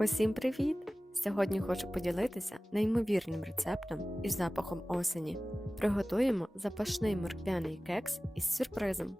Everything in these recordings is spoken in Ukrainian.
Усім привіт! Сьогодні хочу поділитися неймовірним рецептом із запахом осені. Приготуємо запашний морквяний кекс із сюрпризом.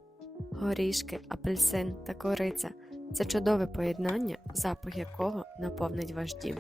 Горішки, апельсин та кориця це чудове поєднання, запах якого наповнить ваш дім.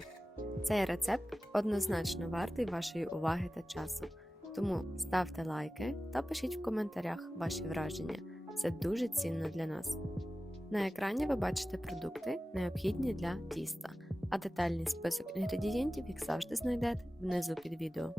Цей рецепт однозначно вартий вашої уваги та часу. Тому ставте лайки та пишіть в коментарях ваші враження. Це дуже цінно для нас. На екрані ви бачите продукти, необхідні для тіста, а детальний список інгредієнтів, як завжди, знайдете внизу під відео.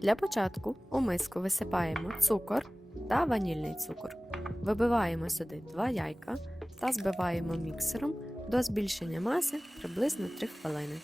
Для початку у миску висипаємо цукор та ванільний цукор. Вибиваємо сюди 2 яйка та збиваємо міксером до збільшення маси приблизно 3 хвилини.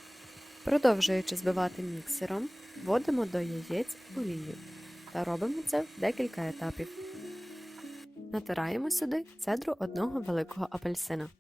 Продовжуючи збивати міксером, вводимо до яєць олію та робимо це в декілька етапів. Натираємо сюди цедру одного великого апельсина.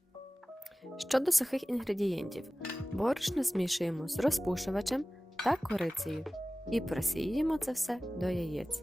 Щодо сухих інгредієнтів, борошно змішуємо з розпушувачем та корицею і просіюємо це все до яєць.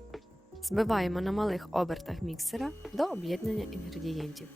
Збиваємо на малих обертах міксера до об'єднання інгредієнтів.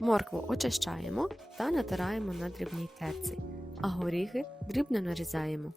Моркву очищаємо та натираємо на дрібній терці, а горіхи дрібно нарізаємо.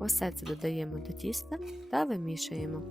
Усе це додаємо до тіста та вимішуємо.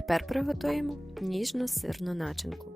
Тепер приготуємо ніжну сирну начинку.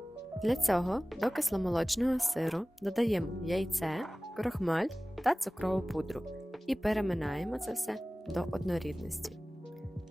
Для цього до кисломолочного сиру додаємо яйце, крохмаль та цукрову пудру і переминаємо це все до однорідності.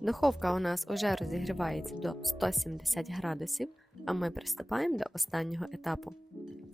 Духовка у нас уже розігрівається до 170 градусів, а ми приступаємо до останнього етапу.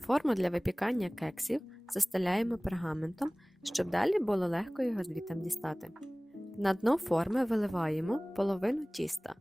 Форму для випікання кексів застеляємо пергаментом, щоб далі було легко його звітом дістати. На дно форми виливаємо половину тіста.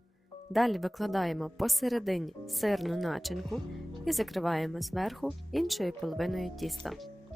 Далі викладаємо посередині сирну начинку і закриваємо зверху іншою половиною тіста.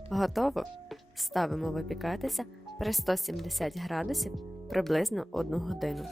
Готово! Ставимо випікатися при 170 градусів приблизно 1 годину.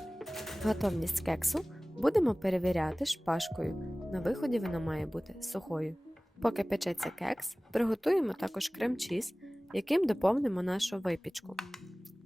Готовність кексу будемо перевіряти шпажкою. На виході вона має бути сухою. Поки печеться кекс, приготуємо також крем-чіз, яким доповнимо нашу випічку.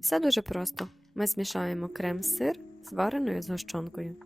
Все дуже просто. Ми змішаємо крем-сир з вареною згущенкою.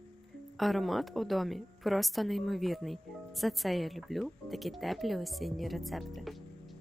Аромат у домі просто неймовірний. За це я люблю такі теплі осінні рецепти.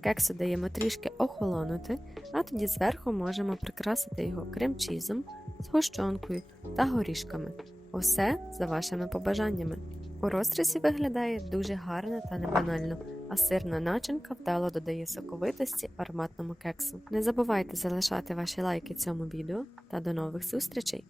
Кексу даємо трішки охолонути, а тоді зверху можемо прикрасити його крем-чізом, згущенкою та горішками. Усе за вашими побажаннями. У розрізі виглядає дуже гарно та небанально, а сирна начинка вдало додає соковитості ароматному кексу. Не забувайте залишати ваші лайки цьому відео та до нових зустрічей!